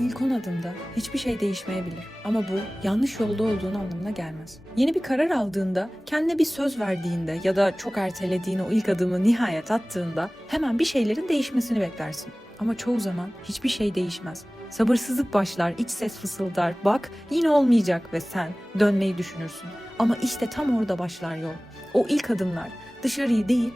İlk 10 adımda hiçbir şey değişmeyebilir ama bu yanlış yolda olduğun anlamına gelmez. Yeni bir karar aldığında, kendine bir söz verdiğinde ya da çok ertelediğin o ilk adımı nihayet attığında hemen bir şeylerin değişmesini beklersin. Ama çoğu zaman hiçbir şey değişmez. Sabırsızlık başlar, iç ses fısıldar, bak yine olmayacak ve sen dönmeyi düşünürsün. Ama işte tam orada başlar yol. O ilk adımlar dışarıyı değil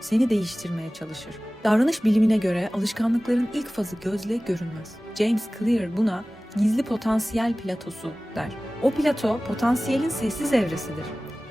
seni değiştirmeye çalışır. Davranış bilimine göre alışkanlıkların ilk fazı gözle görünmez. James Clear buna gizli potansiyel platosu der. O plato potansiyelin sessiz evresidir.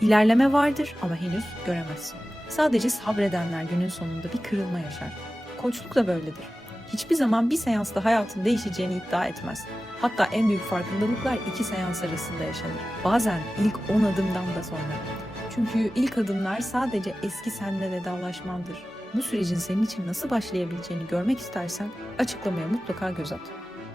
İlerleme vardır ama henüz göremezsin. Sadece sabredenler günün sonunda bir kırılma yaşar. Koçluk da böyledir. Hiçbir zaman bir seansta hayatın değişeceğini iddia etmez. Hatta en büyük farkındalıklar iki seans arasında yaşanır. Bazen ilk 10 adımdan da sonra. Çünkü ilk adımlar sadece eski senle vedalaşmandır. Bu sürecin senin için nasıl başlayabileceğini görmek istersen açıklamaya mutlaka göz at.